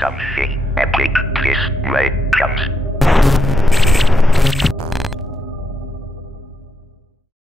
Something epic this way comes.